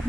Dzień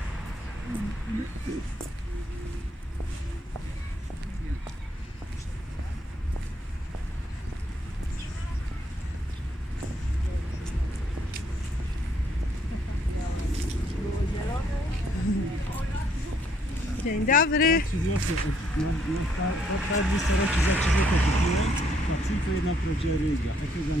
dobry. Trzy złote, no, no, ta, ta, ta 200 roczy za 3 złote kupiłem, a tylko jedna prawdziwa ryga. Takie tam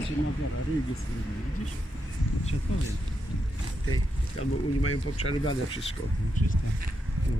4-5, jedna wiara rygi sobie, widzisz? Ci odpowiem. Tej, tam oni mają poprzerywane wszystko. No.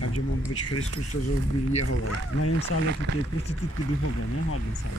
Tam gdzie mógł być Chrystus, to zrobili Jehowę. Mają salę tutaj, prostytutki duchowe, nie? Ładne sale.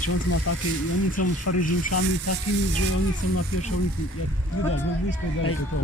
Ksiądz ma takie, i oni są faryzeuszami takimi, że oni są na pierwszą liczbę. Jak wydasz, no blisko daleko to.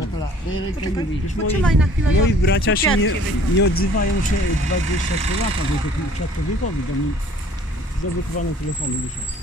Poczekaj, moi- potrzymaj na chwilę. Moi ja No bracia się nie, cukierki nie odzywają się 23 lata do takiego czatowikowi, do mnie zablokowane telefony wyszło.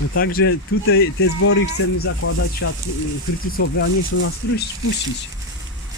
No także tutaj te zbory chcemy zakładać świat y, Chrystusowe, a nie chcą nas puścić.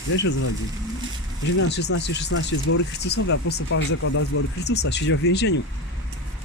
Wiesz o co chodzi? Rzymian 16, 16 zbory Chrystusowe, apostoł Paweł zakładał zbory Chrystusa, siedział w więzieniu.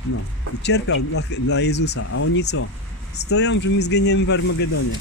No i cierpiał dla, dla Jezusa, a oni co? Stoją, że my zginiemy w Armagedonie.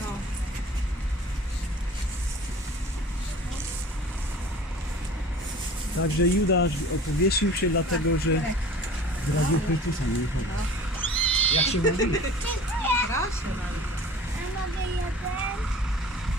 No. Także Judasz opowiesił się dlatego, że zdradził Chrystusa. Nie chodzi. Jak się mówi? Proszę bardzo.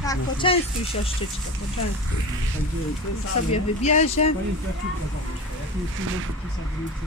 Tak, poczęstuj siostryczko, poczęstuj. Także to jest Sobie wybierze. Pani Piaczówka zapiszka, jak mi przyjmą podpisa w ulicy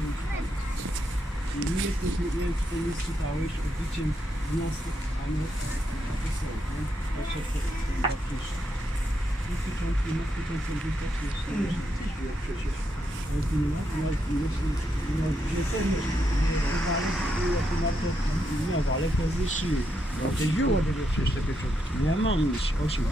I my jesteśmy, nie wiem czy to nie czytałeś, odbiciem 12 anioł apostołów, nie? 24 baptyści. I początki, na początku gdzieś tak jest. Przecież. Ale tu nie ma, to jest, jak to, no, ale to zniszczyli. No to było tego przecież te pieczątki. Ja mam już 8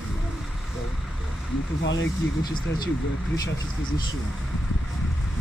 No to walek jego się stracił, bo jak Krysia wszystko zniszczyła.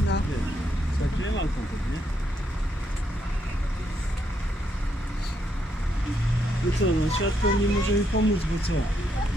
No. Wiesz, mam kontakt, nie? No co, no świadko nie może mi pomóc, bo co?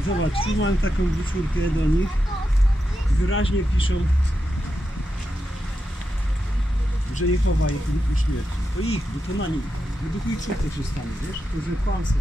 Zobacz, tu mam taką broszurkę do nich. Wyraźnie piszą, że Jehowa ich u śmierci. To ich, bo to na nich. Według ich to się stanie, wiesz? To, że kłamstwo.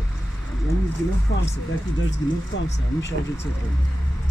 I oni zginą w kłamstwie, tak jak Judasz zginął w kłamstwie, a myślał, że co to?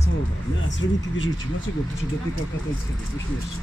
Co nie? A srodniki wyrzucił. Dlaczego poszedł do piekła katolickiego po śmierci?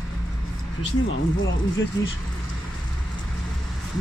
Przecież nie ma, on wolał umrzeć niż,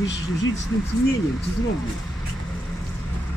niż żyć z tym sumieniem, co zrobił.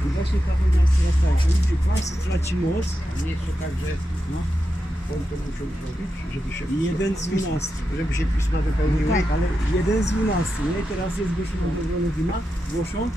I właśnie ta wojna jest teraz tak, że ludzie kłamstwo traci moc, A nie to tak, że no, on to musiał zrobić, żeby się... jeden z dwunastu. Żeby się pisma No wypełniły. tak, ale jeden z dwunastu, nie? I teraz jest głoszona dozwolone wina, głoszą,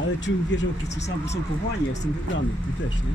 ale czy uwierzą w Chrystusa, bo są powołani, ja jestem wybrany, ty też, nie?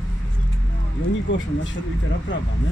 I oni głoszą na świat litera prawa, nie?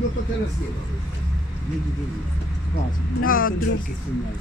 No to teraz nie ma. Drugi, drugi. Patrz, No, mamy ten drugi. werset wspomniałem.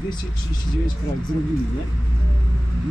239 praw zrobili, nie?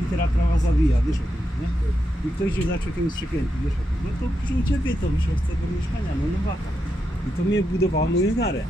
Litera prawa zabija, wiesz o tym, nie? I ktoś idzie za człowiekiem przeklęty, wiesz o tym. No to przy u ciebie to wyszło z tego mieszkania, no nowaka. I to mnie budowało moją wiarę.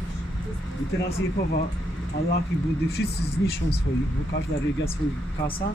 I teraz Jehowa, Allah i Buddy wszyscy zniszczą swoich, bo każda religia swoich kasa,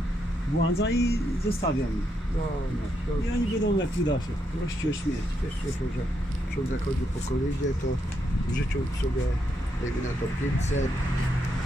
błądza i zostawia mi. No, no. I oni będą jak Judasze, prości o śmierć. Też słyszą, że ksiądz zachodzi po kolidzie, to życzą sobie, dajmy na to 500,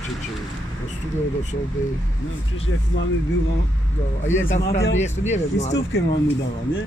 czy, czy po 100 od osoby. No przecież jak mamy było No, a ile tam Rozmawiał prawdy jest, to nie wiem. I No, ale stówkę mam mu dała, nie?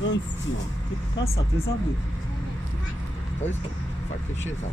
No, no, to kasa, to jest zawód. to jest faktycznie tam.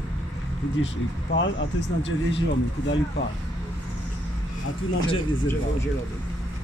Widzisz, i pal, a to jest na drzewie zielonym, tu dali pal. A tu na drzewie zerwało. Drzewo zielone.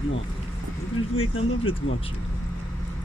No. To już wujek nam dobrze tłumaczy.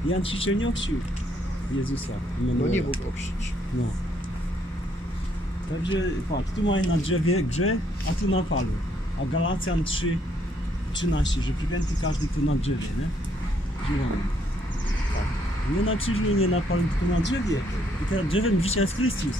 Jan Ciszej nie ochrzcił Jezusa. No Emanuela. nie mógł ochrzcić. No. Także patrz, tu mają na drzewie grze, a tu na palu. A Galacjan 3, 13, że przypięty każdy tu na drzewie, nie? Tak. Nie na krzyżu, nie na palu, tylko na drzewie. I teraz drzewem życia jest Chrystus.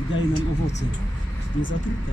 I daje nam owoce. Niezatrute.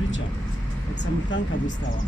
Życia. Jak Samaritanka dostała.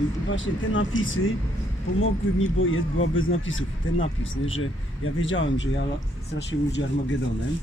I właśnie te napisy pomogły mi, bo jest, była bez napisów. Ten napis, nie, że ja wiedziałem, że ja strasznie ludzi Armagedonem.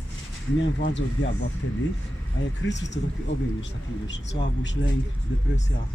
Miałem władzę od diabła wtedy. A jak Chrystus to taki ogień już taki wiesz, słabość, lęk, depresja.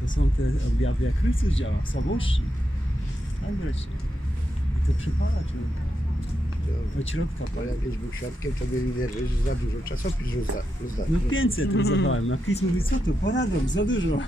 To są te objawy jak Chrystus działa, w słabości. Tak wreszcie. I to przypala człowieka. To, Od środka bo pali. jak jest był świadkiem, to mieli nerwy, że za dużo czasopis rozda, rozda, No 500 rozdawałem, a KIS mówi, co to, paradoks, za dużo.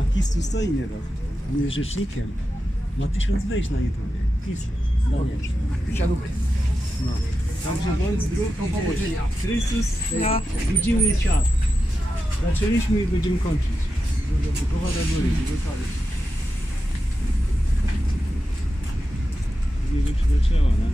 A KIS tu stoi nieraz, on jest rzecznikiem. Ma tysiąc wejść na YouTube. KIS, Daniel. Siadówkę. No. Także bądź i powodzenia. Chrystus, No. budzimy świat. Zaczęliśmy i będziemy kończyć. Do Bukowa do góry, do. Nie wiem, czy zaczęła, nie?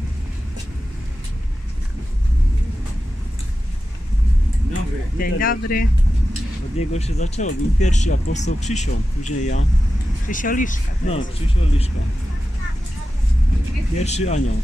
Dobry. Dzień dobry. Od niego się zaczęło. Był pierwszy apostoł Krzysio, później ja. Krzysioliszka. No, Krzysio Liszka. Pierwszy anioł.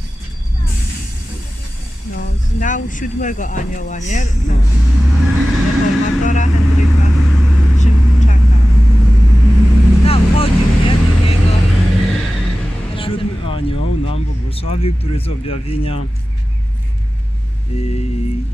No, znał siódmego anioła, nie? No. Reformatora Henryka Szymczaka. Znał, chodził, nie? Do niego. Siódmy anioł nam błogosławił, który z objawienia y,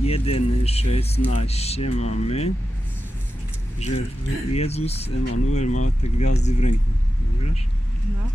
1.16 mamy, że Jezus Emanuel ma te gwiazdy w ręku. Wiesz? No.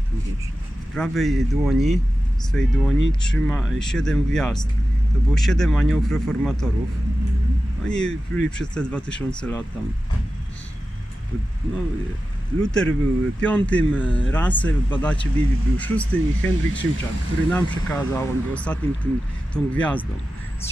W prawej dłoni, swej dłoni trzyma siedem gwiazd. To było siedem aniołów reformatorów. Oni byli przez te 2000 lat tam. No, Luther był piątym, Russell, badacie Biblii, był szóstym i Henryk Szymczak, który nam przekazał, on był ostatnim tym, tą gwiazdą,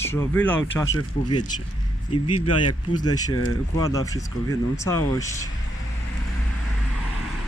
że wylał czaszę w powietrze. I Biblia jak puzzle się układa wszystko w jedną całość.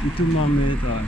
I tu mamy tak.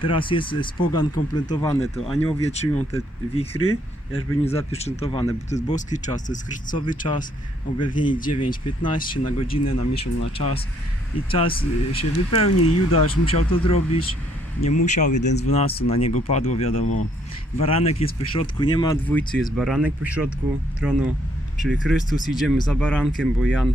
Teraz jest z pogan kompletowane to. Aniołowie czynią te wichry, jakby nie zapieczętowane, bo to jest boski czas, to jest Chrystusowy czas, objawienie 9.15 na godzinę, na miesiąc, na czas. I czas y, się wypełni. Judasz musiał to zrobić. Nie musiał, jeden z dwunastu na niego padło, wiadomo. Baranek jest po środku, nie ma dwójcy, jest baranek po środku tronu, czyli Chrystus. Idziemy za barankiem, bo Jan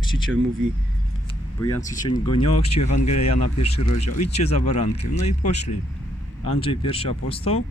Chrzciciel mówi, bo Jan Chrzciciel go nie ochrzcił, Ewangelia Jana pierwszy rozdział. Idźcie za barankiem. No i poszli. Andrzej pierwszy apostoł.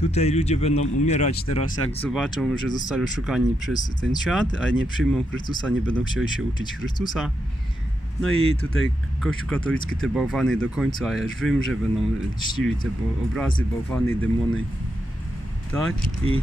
Tutaj ludzie będą umierać teraz, jak zobaczą, że zostali oszukani przez ten świat, a nie przyjmą Chrystusa, nie będą chcieli się uczyć Chrystusa. No i tutaj Kościół katolicki te bałwany do końca aż wymrze, będą czcili te obrazy, bałwany, demony. Tak? I,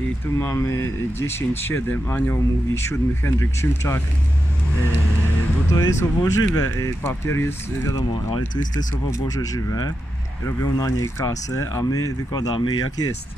i tu mamy 10.7, anioł mówi, siódmy Henryk Szymczak. E, bo to jest owo żywe, e, papier jest wiadomo, ale tu jest to słowo Boże żywe. Robią na niej kasę, a my wykładamy jak jest.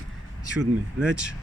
Siódmy, lecz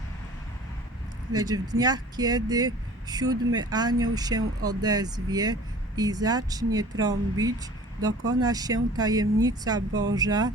Lecz w dniach, kiedy siódmy anioł się odezwie i zacznie trąbić, dokona się tajemnica Boża,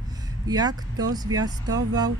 jak to zwiastował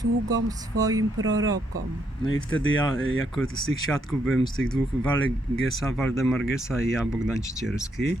sługom swoim prorokom. No i wtedy ja e, jako z tych świadków byłem z tych dwóch Walek Gesa, Waldemar Gesa i ja Bogdan Cicierski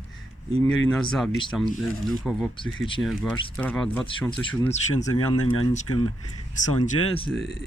i mieli nas zabić tam e, duchowo, psychicznie, była sprawa 2007 z księdzem Janem Janiczkiem w sądzie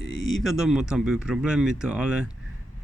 i wiadomo tam były problemy to, ale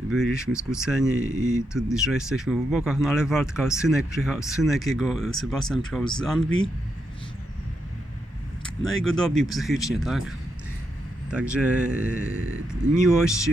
byliśmy skłóceni i tu, że jesteśmy w bokach, no ale Waldka, synek, synek jego, Sebastian przyjechał z Anglii no i go dobił psychicznie, tak? Także e, miłość e,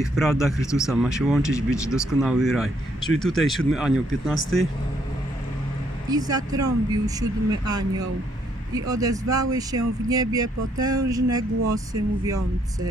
i prawda Chrystusa ma się łączyć, być doskonały raj. Czyli tutaj siódmy anioł 15. I zatrąbił siódmy anioł, i odezwały się w niebie potężne głosy mówiące: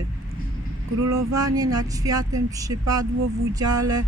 Królowanie nad światem przypadło w udziale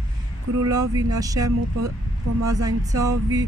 królowi naszemu po- pomazańcowi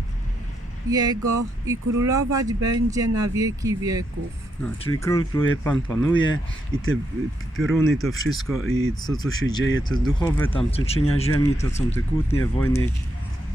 jego i królować będzie na wieki wieków. No, czyli król króluje, pan panuje i te pioruny, to wszystko i to co się dzieje, to duchowe, tam czynienia ziemi, to są te kłótnie, wojny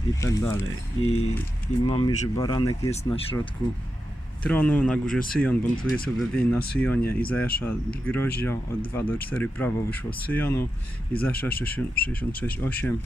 i tak dalej. I, I mamy, że baranek jest na środku tronu, na górze Syjon, bo tu jest objawienie na Syjonie. Izajasza drugi rozdział, od 2 do 4 prawo wyszło z Syjonu. Izajasza 66:8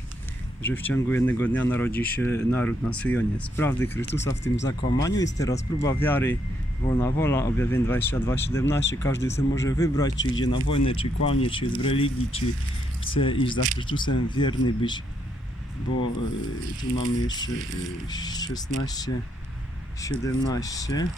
że w ciągu jednego dnia narodzi się naród na Syjonie. Z prawdy Chrystusa w tym zakłamaniu jest teraz próba wiary, wolna wola, objawienie 22:17. Każdy sobie może wybrać, czy idzie na wojnę, czy kłamie, czy jest w religii, czy chce iść za Chrystusem, wierny być, bo y, tu mamy jeszcze y, 16, 17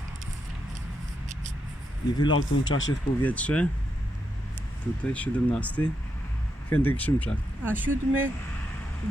i wylał tą czaszę w powietrze. Tutaj 17. Henryk Szymczak. A siódmy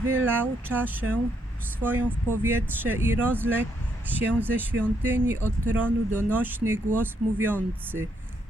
wylał czaszę swoją w powietrze i rozległ się ze świątyni od tronu donośny głos mówiący: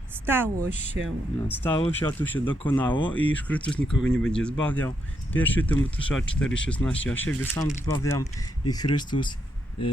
Stało się. No, stało się, a tu się dokonało i Chrystus nikogo nie będzie zbawiał. Pierwszy Tymoteusza 4,16 a siebie sam zbawiam. I Chrystus yy,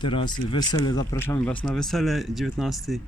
teraz wesele, zapraszamy Was na wesele. 19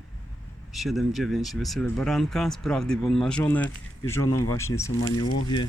7-9 wesele baranka. Z prawdy, bo on ma żonę i żoną właśnie są aniołowie.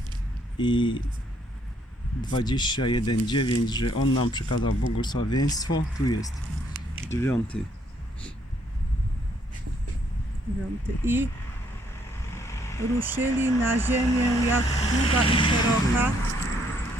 I 21.9, że on nam przekazał błogosławieństwo, tu jest dziewiąty. I ruszyli na ziemię jak długa i szeroka.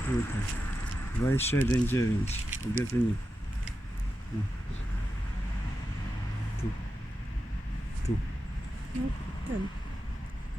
Tutaj. 21,9. Objawienie. No. Tu. Tu. Ten.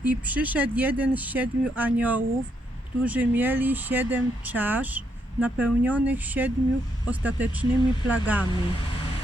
I przyszedł jeden z siedmiu aniołów, którzy mieli siedem czasz napełnionych siedmiu ostatecznymi plagami.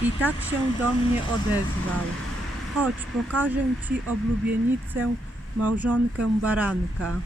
I tak się do mnie odezwał. Chodź, pokażę ci oblubienicę, małżonkę baranka.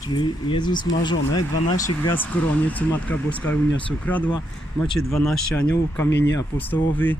Czyli Jezus ma żonę, 12 gwiazd w koronie, co Matka Boska uniosła ukradła. Macie 12 aniołów, kamienie apostołowy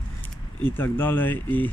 i tak dalej. I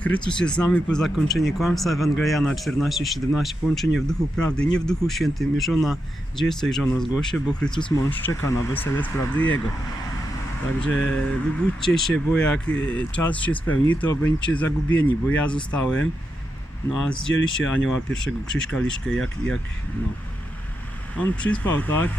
Chrystus jest z nami po zakończeniu kłamstwa. Ewangeliana 14-17. Połączenie w duchu prawdy, nie w duchu świętym. I żona, gdzie jesteś żono, zgłosie, bo Chrystus mąż czeka na wesele z prawdy Jego. Także wybudźcie się, bo jak y, czas się spełni, to będziecie zagubieni, bo ja zostałem. No a zdzieliście anioła pierwszego Krzyśka Liszkę, jak, jak, no. On przyspał, tak?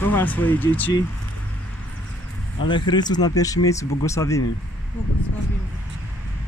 Kocha swoje dzieci, ale Chrystus na pierwszym miejscu, błogosławimy. Błogosławimy.